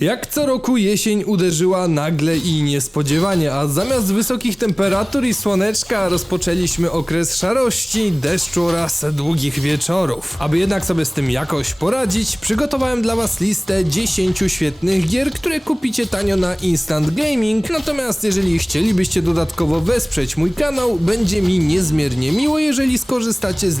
Jak co roku jesień uderzyła nagle i niespodziewanie, a zamiast wysokich temperatur i słoneczka rozpoczęliśmy okres szarości, deszczu oraz długich wieczorów. Aby jednak sobie z tym jakoś poradzić, przygotowałem dla Was listę 10 świetnych gier, które kupicie tanio na Instant Gaming, natomiast jeżeli chcielibyście dodatkowo wesprzeć mój kanał, będzie mi niezmiernie miło, jeżeli skorzystacie z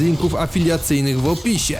linków afiliacyjnych w opisie.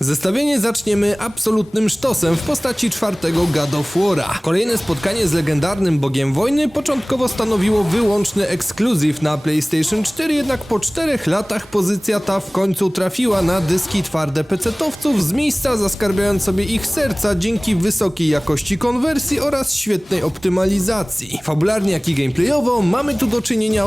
Zestawienie zaczniemy absolutnym sztosem w postaci czwartego God of War'a. Kolejne spotkanie z legendarnym bogiem wojny początkowo stanowiło wyłączny ekskluzyw na PlayStation 4, jednak po czterech latach pozycja ta w końcu trafiła na dyski twarde PC-towców z miejsca zaskarbiając sobie ich serca dzięki wysokiej jakości konwersji oraz świetnej optymalizacji. Fabularnie jak i gameplayowo mamy tu do czynienia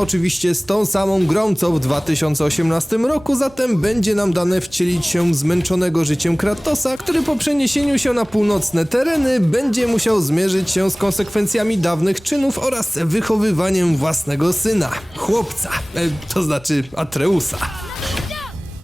oczywiście z tą samą grą co w 2018 roku, zatem będzie nam dane wcielić się w zmęczonego życiem Kratosa, który po przeniesieniu się na północne tereny będzie musiał zmierzyć się z konsekwencjami dawnych czynów oraz wychowywaniem własnego syna, chłopca, e, to znaczy Atreusa.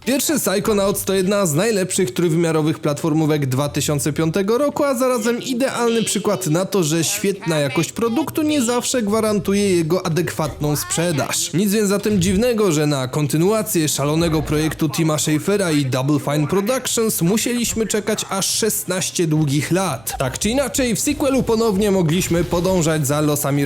Pierwszy Psychonaut to jedna z najlepszych trójwymiarowych platformówek 2005 roku, a zarazem idealny przykład na to, że świetna jakość produktu nie zawsze gwarantuje jego adekwatną sprzedaż. Nic więc zatem dziwnego, że na kontynuację szalonego projektu Tima Schafera i Double Fine Productions musieliśmy czekać aż 16 długich lat. Tak czy inaczej, w sequelu ponownie mogliśmy podążać za losami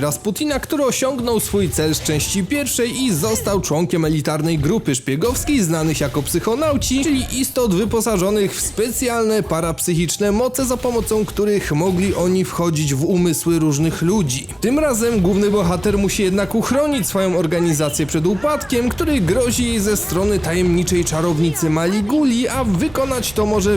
Rasputina, który osiągnął swój cel z części pierwszej i został członkiem elitarnej grupy szpiegowskiej znanych jako psychonauci, czyli istot wyposażonych w specjalne parapsychiczne moce, za pomocą których mogli oni wchodzić w umysły różnych ludzi. Tym razem główny bohater musi jednak uchronić swoją organizację przed upadkiem, który grozi jej ze strony tajemniczej czarownicy Maliguli, a wykonać to może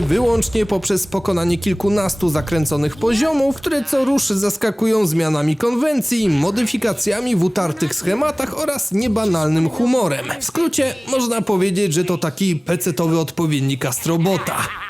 wyłącznie poprzez pokonanie kilkunastu zakręconych poziomów, które co rusz zaskakują zmianami konwencji, modyfikacjami w utartych schematach oraz niebanalnym humorem. W skrócie można powiedzieć, że to taki pecetowy odpowiednik Astrobota.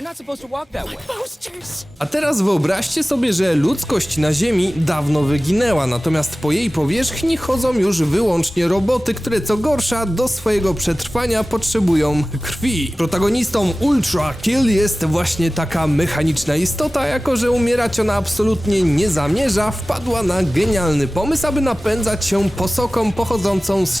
Not supposed to walk that way. Posters! A teraz wyobraźcie sobie, że ludzkość na Ziemi dawno wyginęła, natomiast po jej powierzchni chodzą już wyłącznie roboty, które co gorsza do swojego przetrwania potrzebują krwi. Protagonistą Ultra Kill jest właśnie taka mechaniczna istota, jako że umierać ona absolutnie nie zamierza, wpadła na genialny pomysł, aby napędzać się posoką pochodzącą z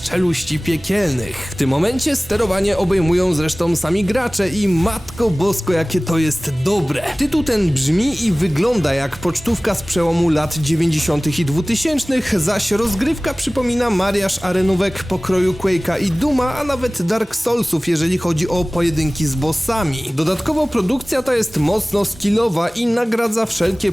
czeluści piekielnych. W tym momencie sterowanie obejmują zresztą sami gracze i matko bosko jakie to jest dobre. Tytuł ten brzmi i wygląda jak pocztówka z przełomu lat 90. i 2000, zaś rozgrywka przypomina mariaż arenówek pokroju Quake'a i Duma, a nawet Dark Soulsów, jeżeli chodzi o pojedynki z bossami. Dodatkowo produkcja ta jest mocno skillowa i nagradza wszelkie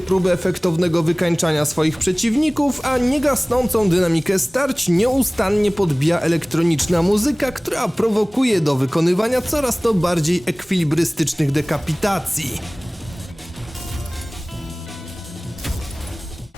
próby efektownego wykańczania swoich przeciwników, a niegasnącą dynamikę starć nieustannie podbija elektroniczna muzyka, która prowokuje do wykonywania coraz to bardziej ekwilibrystycznych dekapitacji akceptacji.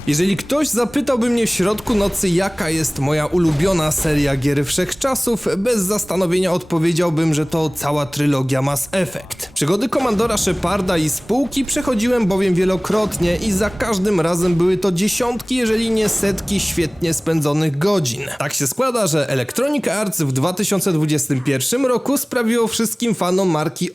Jeżeli ktoś zapytałby mnie w środku nocy, jaka jest moja ulubiona seria gier wszechczasów, bez zastanowienia odpowiedziałbym, że to cała trylogia Mass Effect. Przygody komandora Sheparda i spółki przechodziłem bowiem wielokrotnie i za każdym razem były to dziesiątki, jeżeli nie setki świetnie spędzonych godzin. Tak się składa, że Electronic Arts w 2021 roku sprawiło wszystkim fanom marki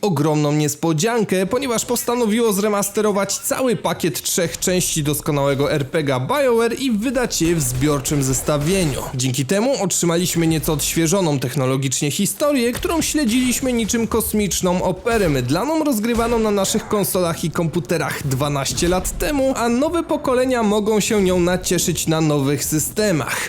ogromną niespodziankę, ponieważ postanowiło zremasterować cały pakiet trzech części doskonałego RPG BioWare i wydać je w zbiorczym zestawieniu. Dzięki temu otrzymaliśmy nieco odświeżoną technologicznie historię, którą śledziliśmy niczym kosmiczną operę mydlaną rozgrywaną na naszych konsolach i komputerach 12 lat temu, a nowe pokolenia mogą się nią nacieszyć na nowych systemach.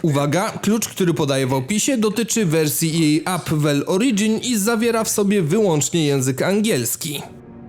Uwaga, klucz, który podaję w opisie dotyczy wersji jej App Well Origin i zawiera w sobie wyłącznie język angielski.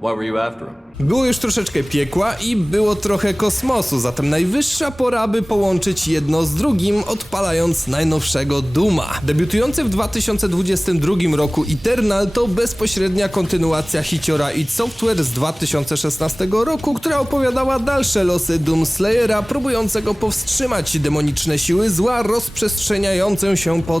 What were you after? Było już troszeczkę piekła i było trochę kosmosu, zatem najwyższa pora, by połączyć jedno z drugim, odpalając najnowszego Duma. Debiutujący w 2022 roku Eternal to bezpośrednia kontynuacja hiciora id Software z 2016 roku, która opowiadała dalsze losy Doom Slayera, próbującego powstrzymać demoniczne siły zła rozprzestrzeniające się po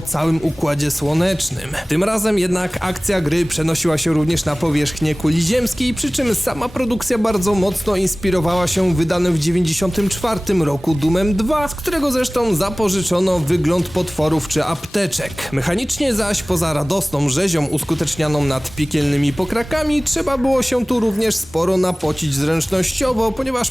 całym Układzie Słonecznym. Tym razem jednak akcja gry przenosiła się również na powierzchnię kuli ziemskiej, przy czym sama produkcja bardzo mocno inspirowała się wydanym w 1994 roku Doomem 2, z którego zresztą zapożyczono wygląd potworów czy apteczek. Mechanicznie zaś poza radosną rzezią uskutecznianą nad piekielnymi pokrakami, trzeba było się tu również sporo napocić zręcznościowo, ponieważ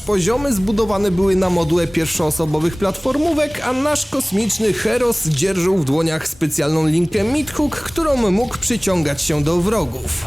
poziomy zbudowane były na modułe pierwszoosobowych platformówek, a nasz kosmiczny Heros dzierżył w dłoniach specjalną linkę Midhook, którą mógł przyciągać się do wrogów.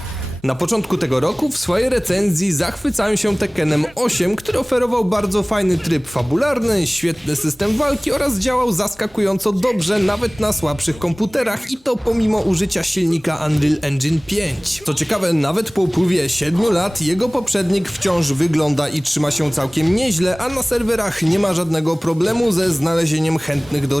Na początku tego roku w swojej recenzji zachwycałem się Tekkenem 8, który oferował bardzo fajny tryb fabularny, świetny system walki oraz działał zaskakująco dobrze nawet na słabszych komputerach i to pomimo użycia silnika Unreal Engine 5. Co ciekawe, nawet po upływie 7 lat jego poprzednik wciąż wygląda i trzyma się całkiem nieźle, a na serwerach nie ma żadnego problemu ze znalezieniem chętnych do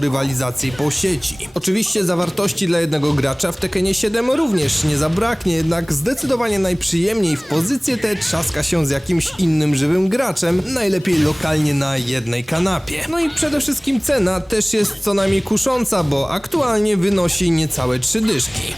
rywalizacji po sieci. Oczywiście zawartości dla jednego gracza w Tekkenie 7 również nie zabraknie, jednak zdecydowanie najprzyjemniej w pozycję tę trzaska się z jakimś innym żywym graczem, najlepiej lokalnie na jednej kanapie. No i przede wszystkim cena też jest co najmniej kusząca, bo aktualnie wynosi niecałe trzy dyszki.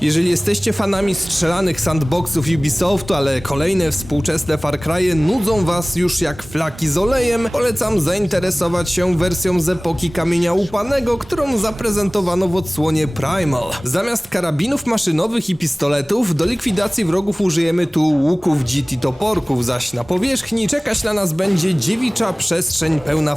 Jeżeli jesteście fanami strzelanych sandboxów Ubisoftu, ale kolejne współczesne Far Cry'e nudzą was już jak flaki z olejem, polecam zainteresować się wersją z epoki Kamienia Upanego, którą zaprezentowano w odsłonie Primal. Zamiast karabinów maszynowych i pistoletów, do likwidacji wrogów użyjemy tu łuków, dzit i toporków, zaś na powierzchni czekać na nas będzie dziewicza przestrzeń pełna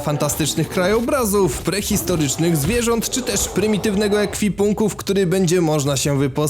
fantastycznych krajobrazów, prehistorycznych zwierząt, czy też prymitywnego ekwipunku, w który będzie można się wyposażyć.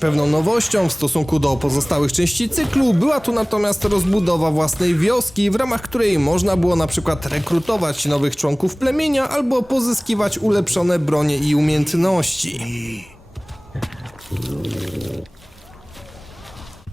Pewną nowością w stosunku do pozostałych części cyklu była tu natomiast rozbudowa własnej wioski, w ramach której można było na przykład rekrutować nowych członków plemienia albo pozyskiwać ulepszone bronie i umiejętności.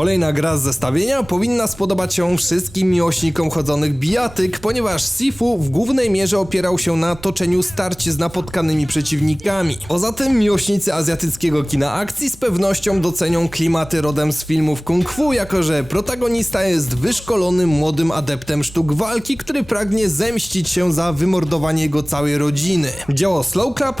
Kolejna gra z zestawienia powinna spodobać się wszystkim miłośnikom chodzonych bijatyk, ponieważ Sifu w głównej mierze opierał się na toczeniu starć z napotkanymi przeciwnikami. Poza tym miłośnicy azjatyckiego kina akcji z pewnością docenią klimaty rodem z filmów kung fu, jako że protagonista jest wyszkolonym młodym adeptem sztuk walki, który pragnie zemścić się za wymordowanie jego całej rodziny. Dzieło Slow Clap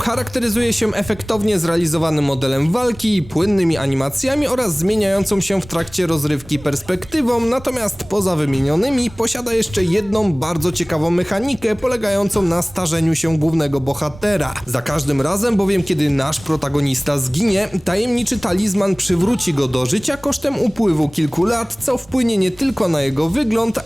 charakteryzuje się efektownie zrealizowanym modelem walki, płynnymi animacjami oraz zmieniającą się w trakcie rozrywki perspektywą, natomiast poza wymienionymi posiada jeszcze jedną bardzo ciekawą mechanikę polegającą na starzeniu się głównego bohatera. Za każdym razem bowiem, kiedy nasz protagonista zginie, tajemniczy talizman przywróci go do życia kosztem upływu kilku lat, co wpłynie nie tylko na jego wygląd,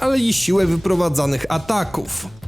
ale i siłę wyprowadzanych ataków.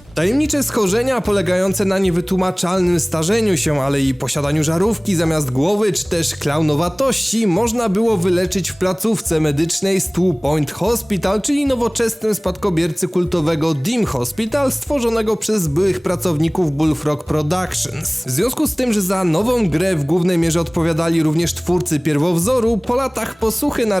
Tajemnicze schorzenia polegające na niewytłumaczalnym starzeniu się, ale i posiadaniu żarówki zamiast głowy, czy też klaunowatości można było wyleczyć w placówce medycznej Stu Point Hospital, czyli nowoczesnym spadkobiercy kultowego Dim Hospital stworzonego przez byłych pracowników Bullfrog Productions. W związku z tym, że za nową grę w głównej mierze odpowiadali również twórcy pierwowzoru, po latach posłuchy na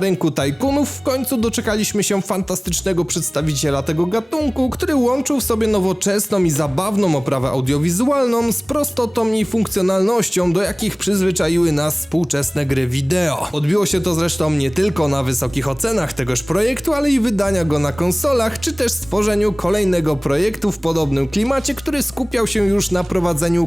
rynku tajkunów w końcu doczekaliśmy się fantastycznego przedstawiciela tego gatunku, który łączył w sobie nowoczesną i zabawną oprawę audiowizualną z prostotą i funkcjonalnością, do jakich przyzwyczaiły nas współczesne gry wideo. Odbiło się to zresztą nie tylko na wysokich ocenach tegoż projektu, ale i wydania go na konsolach, czy też stworzeniu kolejnego projektu w podobnym klimacie, który skupiał się już na prowadzeniu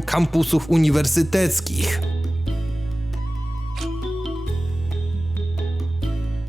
kampusów uniwersyteckich.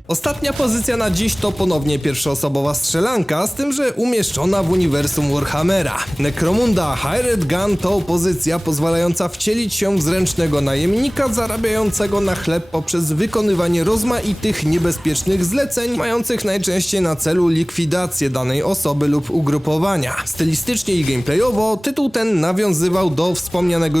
Ostatnia pozycja na dziś to ponownie pierwszoosobowa strzelanka, z tym, że umieszczona w uniwersum Warhammera. Necromunda Hired Gun to pozycja pozwalająca wcielić się w zręcznego najemnika zarabiającego na chleb poprzez wykonywanie rozmaitych niebezpiecznych zleceń, mających najczęściej na celu likwidację danej osoby lub ugrupowania. Stylistycznie i gameplayowo tytuł ten nawiązywał do wspomnianego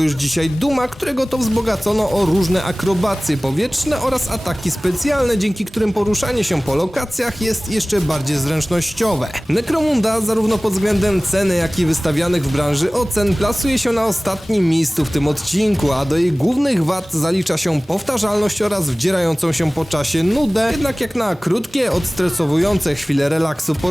już dzisiaj Duma, którego to wzbogacono o różne akrobacje powietrzne oraz ataki specjalne, dzięki którym poruszanie się po lokacjach jest jeszcze bardziej zręcznościowe. Necromunda zarówno pod względem ceny, jak i wystawianych w branży ocen plasuje się na ostatnim miejscu w tym odcinku, a do jej głównych wad zalicza się powtarzalność oraz wdzierającą się po czasie nudę, jednak jak na krótkie, odstresowujące chwile relaksu po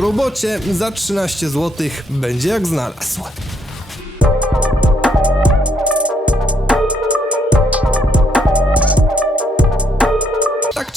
robocie, za 13 zł będzie jak znalazł.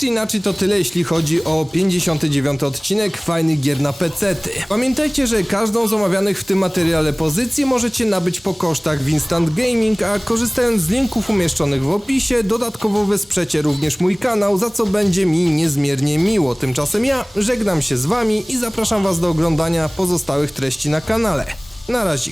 Czy inaczej to tyle jeśli chodzi o 59 odcinek fajnych gier na pecety. Pamiętajcie, że każdą z omawianych w tym materiale pozycji możecie nabyć po kosztach w Instant Gaming, a korzystając z linków umieszczonych w opisie, dodatkowo wesprzecie również mój kanał, za co będzie mi niezmiernie miło. Tymczasem ja żegnam się z wami i zapraszam was do oglądania pozostałych treści na kanale. Na razie.